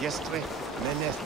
Gestry, Menef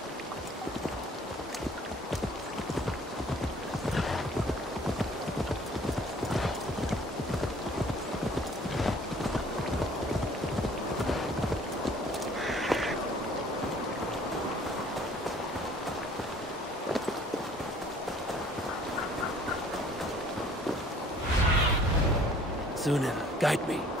Sunan, guide me.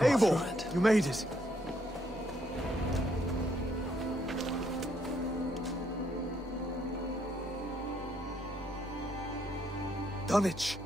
Wood's men tore Eivor, through it. you made it. Dunwich.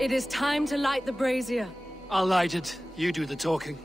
It is time to light the brazier. I'll light it. You do the talking.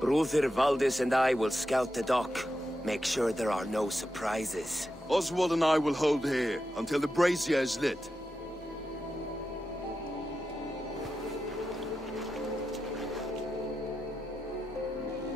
Bruther Valdis and I will scout the dock. Make sure there are no surprises. Oswald and I will hold here until the brazier is lit.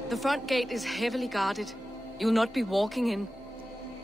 The front gate is heavily guarded. You'll not be walking in.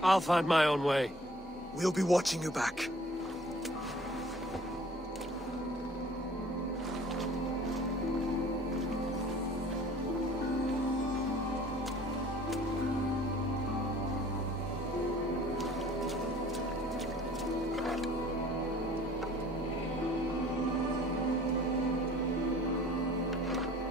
I'll find my own way. We'll be watching you back.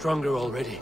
Stronger already.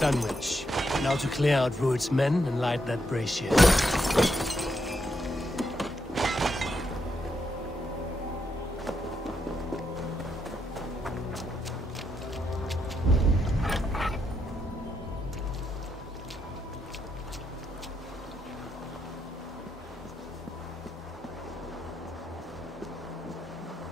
Dunwich. Now to clear out Rued's men and light that brazier.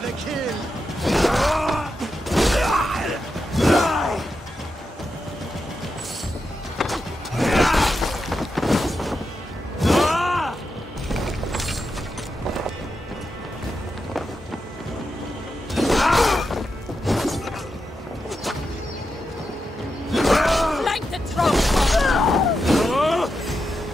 The kill.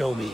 Valdis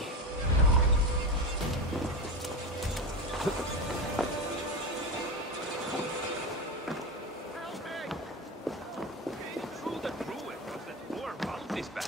back.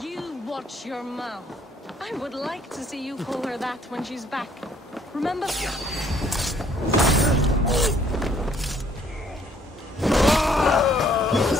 You watch your mouth. I would like to see you call her that when she's back. Remember?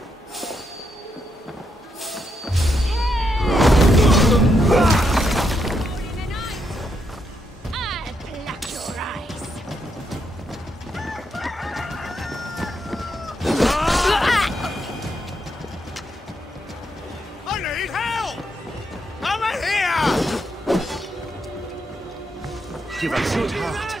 He was so hard.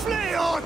Flay on!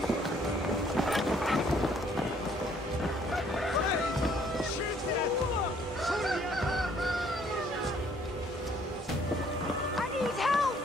I need help!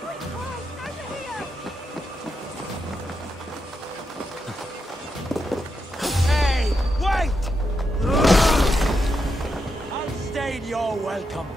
Quick, here! Hey, wait! I'll stay in your welcome.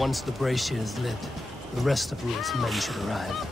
Once the brazier is lit, the rest of Rued's men should arrive.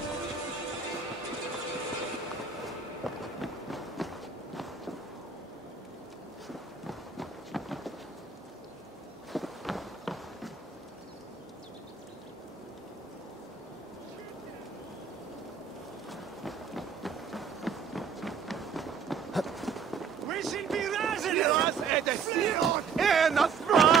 Us at the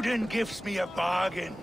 Odin gives me a bargain.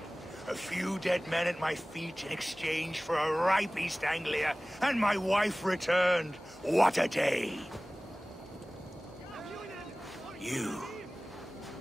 A few dead men at my feet in exchange for a ripe East Anglia, and my wife returned. What a day! You.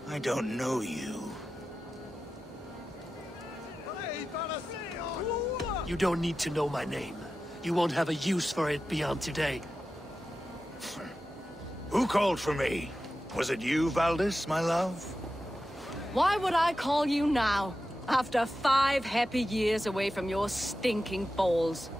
I don't know you. You don't need to know my name. You won't have a use for it beyond today. Who called for me? Was it you, Valdis, my love? Why would I call you now? After five happy years away from your stinking balls.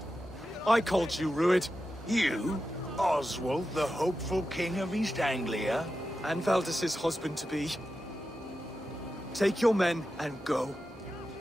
I called you, Rued. You? Oswald, the hopeful king of East Anglia? And Valdis's husband-to-be. Take your men and go.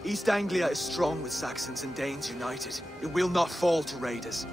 East Anglia is strong with Saxons and Danes united. It will not fall to raiders.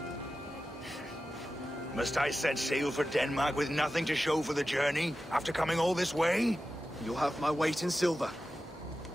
Must I set sail for Denmark with nothing to show for the journey, after coming all this way? You'll have my weight in silver.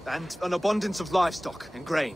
And an abundance of livestock and grain.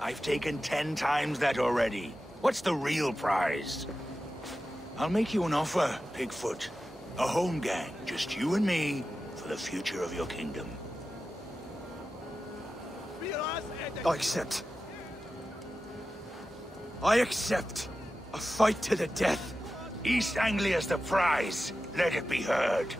I've taken ten times that already. What's the real prize? I'll make you an offer, Pigfoot. A holmgang, just you and me, for the future of your kingdom. I accept. I accept. A fight to the death. East Anglia's the prize. Let it be heard.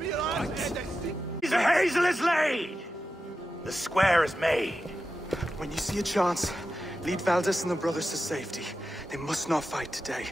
The hazel is laid! The square is made. When you see a chance, lead Valdis and the brothers to safety. They must not fight today.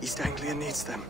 East Anglia needs them.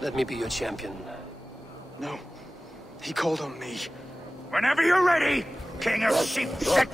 Let me be your champion. No. He called on me. Whenever you're ready, King of Sheep Shit!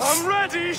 I'm ready!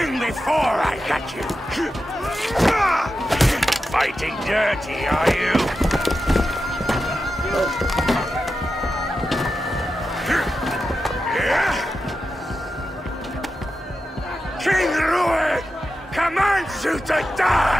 Call before I got you. Fighting dirty, are you? King Rued commands you to die!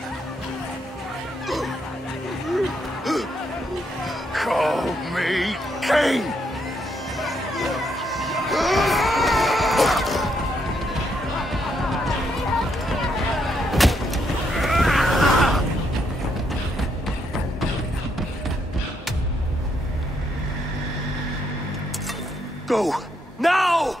Go! Now!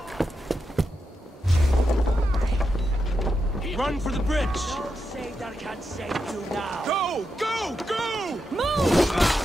Run for the bridge! Don't say that can't save you now. Go! Go! Go!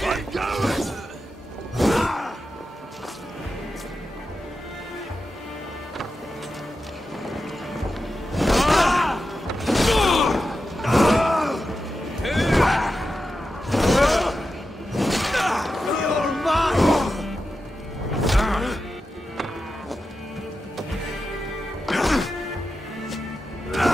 Get going!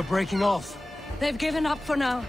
They're breaking off. They've given up for now.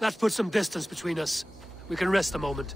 That puts some distance between us. We can rest a moment.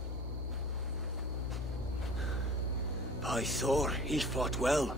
By Thor, he fought well.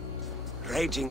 Raging...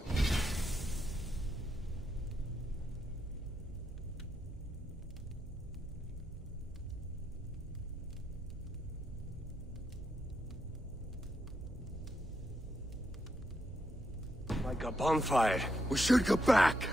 Like a bonfire. We should go back!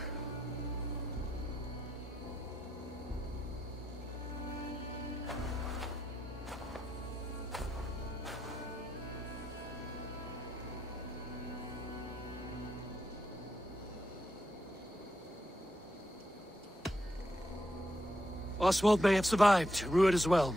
Oswald may have survived. Rued as well.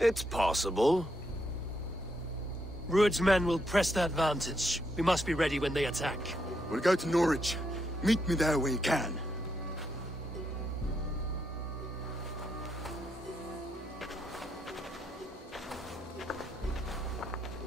It's possible. Rued's men will press the advantage. We must be ready when they attack. We'll go to Norwich. Meet me there when you can.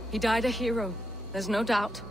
He died a hero, there's no doubt.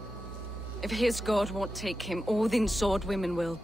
If his god won't take him, Odin's sword women will.